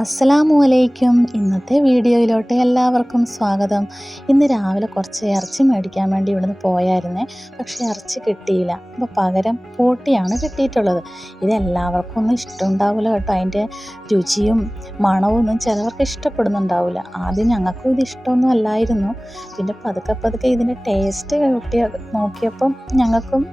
അസ്സലാമു അലൈക്കും. ഇന്നത്തെ വീഡിയോയിലോട്ട് എല്ലാവർക്കും സ്വാഗതം. ഇന്ന് രാവിലെ കുറച്ച് ഇറച്ചി മേടിക്കാൻ വേണ്ടി ഇവിടുന്ന് പോയായിരുന്നേ. പക്ഷേ ഇറച്ചി കിട്ടിയില്ല. അപ്പോൾ പകരം പൂട്ടിയാണ് കിട്ടിയിട്ടുള്ളത്. ഇത് എല്ലാവർക്കും ഒന്നും ഇഷ്ടമുണ്ടാവില്ല കേട്ടോ. അതിന്റെ രുചിയും മണവും ഒന്നും ചിലവർക്ക് ഇഷ്ടപ്പെടുന്നുണ്ടാവില്ല. ആദ്യം ഞങ്ങൾക്കും ഇത് ഇഷ്ടമൊന്നും അല്ലായിരുന്നു. പിന്നെ പതുക്കെ പതുക്കെ ഇതിന്റെ ടേസ്റ്റ് കൂട്ടി നോക്കിയപ്പം ഞങ്ങൾക്കും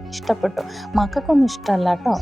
ഇഷ്ടപ്പെട്ടു. മക്കൾക്കൊന്നും ഇഷ്ടമല്ല കേട്ടോ.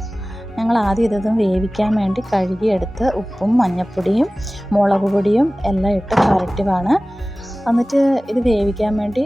ഞങ്ങൾ ആദ്യം ഇതൊന്നും വേവിക്കാൻ വേണ്ടി കഴുകിയെടുത്ത് ഉപ്പും മഞ്ഞൾപ്പൊടിയും മുളക് പൊടിയും എല്ലാം ഇട്ട് പരട്ടുവാണ് എന്നിട്ട് ഇത് വേവിക്കാൻ വേണ്ടി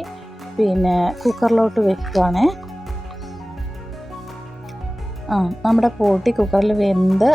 പിന്നെ കുക്കറിലോട്ട് വെക്കുവാണേ. ആ നമ്മുടെ പോട്ടി കുക്കറിൽ വെന്ത്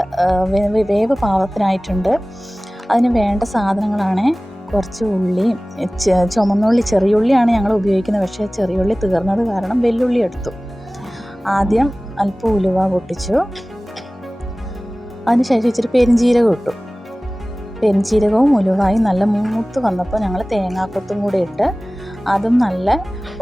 വേവ് പാകത്തിനായിട്ടുണ്ട്. അതിന് വേണ്ട സാധനങ്ങളാണ് കുറച്ച് ഉള്ളിയും ചുമന്നുള്ളി ചെറിയുള്ളിയാണ് ഞങ്ങൾ ഉപയോഗിക്കുന്നത്. പക്ഷേ ചെറിയുള്ളി തീർന്നത് കാരണം വെല്ലുള്ളി എടുത്തു. ആദ്യം അല്പം ഉലുവ പൊട്ടിച്ചു. അതിനുശേഷം ഇച്ചിരി പെരുംജീരകം ഇട്ടു. പെരുംജീരകവും ഉലുവായും നല്ല മൂത്ത് വന്നപ്പോൾ ഞങ്ങൾ തേങ്ങാക്കൊത്തും കൂടി ഇട്ട് അതും നല്ല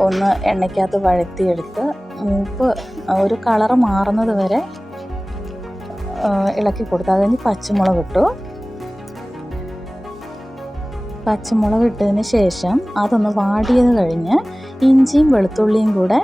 ഒന്ന് എണ്ണയ്ക്കകത്ത് വഴത്തിയെടുത്ത് മൂപ്പ് ഒരു കളറ് മാറുന്നത് വരെ ഇളക്കി കൊടുത്തു. അത് കഴിഞ്ഞ് പച്ചമുളക് ഇട്ടു. പച്ചമുളക് ഇട്ടതിന് ശേഷം അതൊന്ന് വാടിയത് കഴിഞ്ഞ് ഇഞ്ചിയും വെളുത്തുള്ളിയും കൂടെ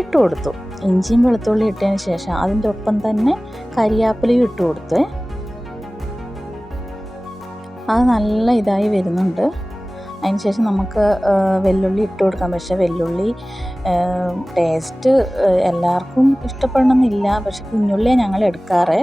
ഇട്ട് കൊടുത്തു. ഇഞ്ചിയും വെളുത്തുള്ളി ഇട്ടതിന് ശേഷം അതിന്റെ ഒപ്പം തന്നെ കരിയാപ്പിലയും ഇട്ട് കൊടുത്ത് അത് നല്ല ഇതായി വരുന്നുണ്ട്. അതിന് ശേഷം നമുക്ക് വെല്ലുള്ളി ഇട്ട് കൊടുക്കാം. പക്ഷേ വെല്ലുള്ളി ടേസ്റ്റ് എല്ലാവർക്കും ഇഷ്ടപ്പെടണമെന്നില്ല. പക്ഷെ കുഞ്ഞുള്ളിയാണ് ഞങ്ങൾ എടുക്കാറ്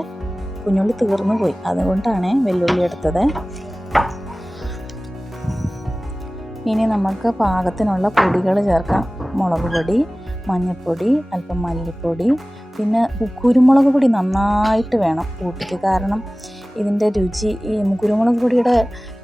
കുഞ്ഞുള്ളി തീർന്നു പോയി. അതുകൊണ്ടാണ് വെല്ലുള്ളി എടുത്തത്. ഇനി നമുക്ക് പാകത്തിനുള്ള പൊടികൾ ചേർക്കാം. മുളക് പൊടി മഞ്ഞൾപ്പൊടി അല്പം മല്ലിപ്പൊടി പിന്നെ കുരുമുളക് പൊടി നന്നായിട്ട് വേണം കൂട്ടിക്ക്. കാരണം ഇതിന്റെ രുചി ഈ കുരുമുളക് പൊടിയുടെ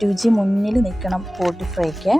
രുചി മുന്നിൽ നിൽക്കണം പോട്ടി ഫ്രൈക്ക്.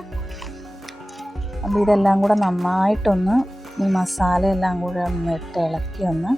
അപ്പോൾ ഇതെല്ലാം കൂടെ നന്നായിട്ടൊന്ന് ഈ മസാല എല്ലാം കൂടെ ഒന്ന് ഇട്ട് ഇളക്കി ഒന്ന്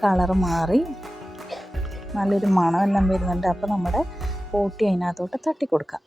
കളർ മാറി. നല്ലൊരു മണമെല്ലാം വരുന്നുണ്ട്. അപ്പോൾ നമ്മുടെ പോട്ടി അതിനകത്തോട്ട് തട്ടി കൊടുക്കാം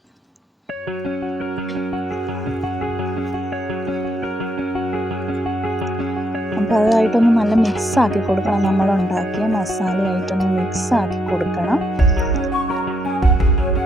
അപ്പോൾ അതായിട്ടൊന്ന് നല്ല മിക്സ് ആക്കി കൊടുക്കണം. നമ്മൾ ഉണ്ടാക്കിയ മസാലയായിട്ടൊന്ന് മിക്സ് ആക്കി കൊടുക്കണം.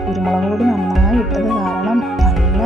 കുരുമുളക് പൊടി നന്നായി ഇട്ടത് കാരണം നല്ല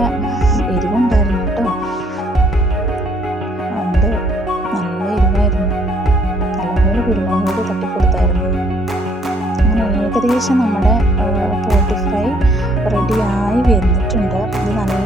എരിവുണ്ടായിരുന്നു കേട്ടോ. അത് നല്ല എരിവായിരുന്നു. നല്ലപോലെ കുരുമുളക് പൊടി തട്ടിക്കൊടുത്തായിരുന്നു അങ്ങനെ ഏകദേശം നമ്മുടെ പോട്ടി ഫ്രൈ റെഡിയായി വന്നിട്ടുണ്ട്. ഇത് നല്ല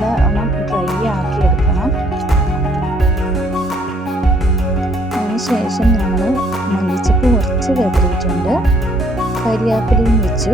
അതിനുശേഷം ഞങ്ങൾ മല്ലിച്ചപ്പ് കുറച്ച് വെതറിയിട്ടുണ്ട് കരിയാപ്പിലയും വെച്ചു.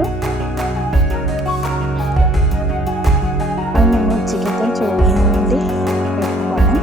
അത് നമ്മൾ ഉച്ചക്കത്തെ ചോറിന് വേണ്ടി എടുക്കുവാണ്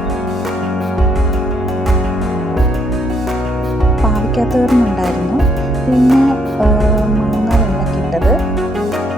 പാവയ്ക്കാത്തോരനുണ്ടായിരുന്നു പിന്നെ മാങ്ങ വെള്ളക്കിട്ടത്.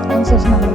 അതിനുശേഷം നമ്മൾ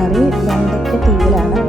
കറി വെണ്ടയ്ക്ക തീയിലാണ്.